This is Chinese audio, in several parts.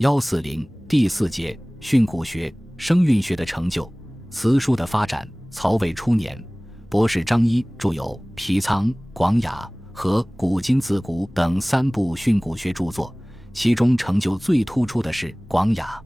幺四零第四节训诂学、声韵学的成就，词书的发展。曹魏初年，博士张一著有《皮仓》《广雅》和《古今字古》等三部训诂学著作，其中成就最突出的是《广雅》。《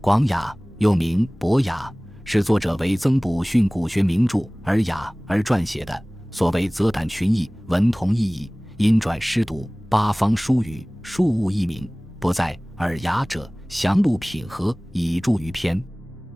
广雅》又名《博雅》，是作者为增补训诂学名著《尔雅》而撰写的。所谓则胆群义，文同意义，音转诗读，八方书语，数物异名，不在《尔雅》者，详录品和，以著于篇。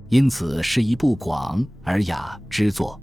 因此是一部广而雅之作。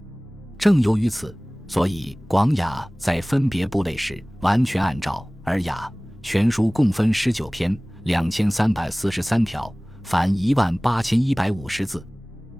正由于此，所以广雅在分别部类时，完全按照尔雅全书共分十九篇，两千三百四十三条，凡一万八千一百五十字。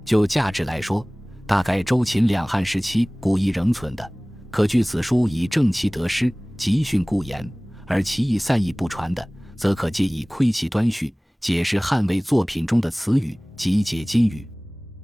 就价值来说，大概周秦两汉时期古意仍存的，可据此书以正其得失，集训故言，而其意散逸不传的，则可借以窥其端绪。解释汉魏作品中的词语，集结金语，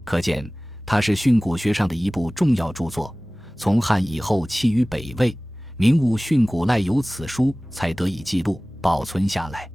可见它是训诂学上的一部重要著作。从汉以后弃于北魏，名物训诂赖有此书才得以记录保存下来。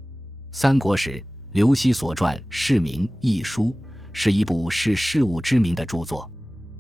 三国时，刘熙所传《释名》一书是一部视事物之名的著作。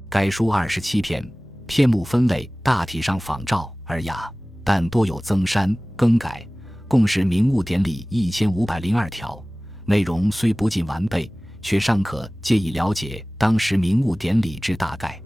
该书二十七篇，篇目分类大体上仿照《尔雅》，但多有增删更改，共是名物典礼一千五百零二条。内容虽不尽完备，却尚可借以了解当时名物典礼之大概。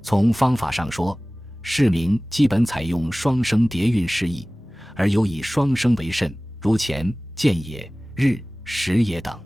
从方法上说，释名基本采用双声叠韵释义，而有以双声为甚，如前见也、日、时也等。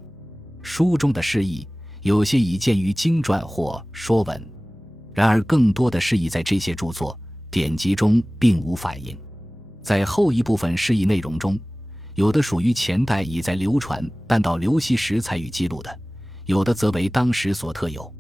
书中的释义有些已见于经传或说文，然而更多的释义在这些著作典籍中并无反映。在后一部分释义内容中。有的属于前代已在流传，但到刘熙时才予记录的；有的则为当时所特有。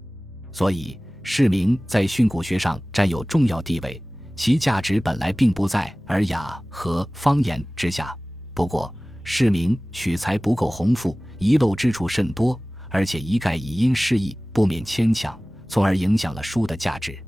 所以，释名在训诂学上占有重要地位，其价值本来并不在尔雅和方言之下。不过，释名取材不够宏富，遗漏之处甚多，而且一概以因释义，不免牵强，从而影响了书的价值。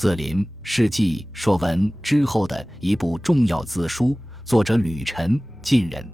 字林是继《说文》之后的一部重要字书。作者吕臣，晋人，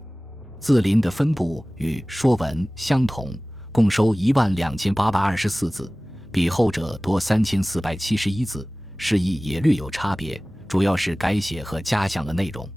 字林的分布与《说文》相同，共收一万两千八百二十四字，比后者多三千四百七十一字，释义也略有差别，主要是改写和加强了内容。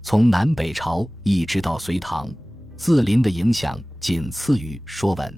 从南北朝一直到隋唐，字林的影响仅次于《说文》。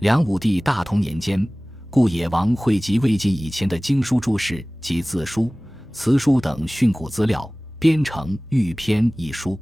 梁武帝大同年间，顾野王汇集魏晋以前的经书注释及字书、词书等训诂资料。编成《玉篇》一书，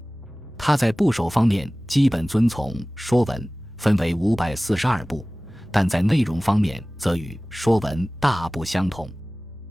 他在部首方面基本遵从《说文》，分为五百四十二部，但在内容方面则与《说文》大不相同。《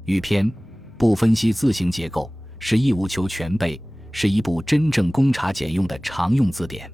玉篇》不分析字形结构，是义务求全备，是一部真正公查简用的常用字典。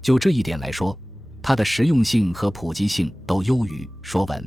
就这一点来说，它的实用性和普及性都优于《说文》，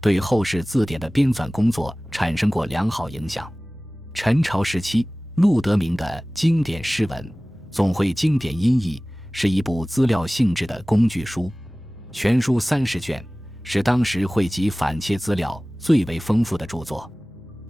对后世字典的编纂工作产生过良好影响。陈朝时期。陆德明的经典诗文总会经典音译是一部资料性质的工具书，全书三十卷，是当时汇集反切资料最为丰富的著作。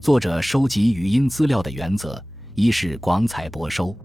作者收集语音资料的原则，一是广采博收，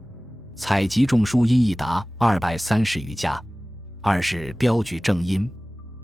采集众书音译达二百三十余家；二是标举正音。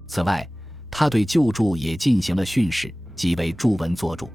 此外，他对旧注也进行了训示，即为注文作注。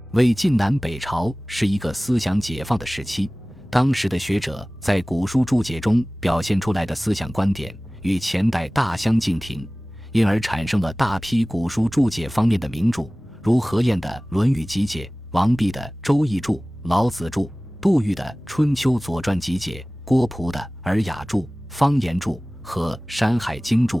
魏晋南北朝是一个思想解放的时期，当时的学者在古书注解中表现出来的思想观点与前代大相径庭，因而产生了大批古书注解方面的名著，如何晏的《论语集解》、王弼的《周易注》、老子注、杜预的《春秋左传集解》、郭璞的《尔雅注》、方言注和《山海经注》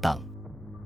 等。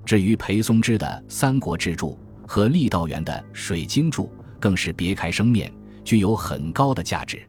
至于裴松之的《三国志注》和郦道元的《水经注》。更是别开生面，具有很高的价值。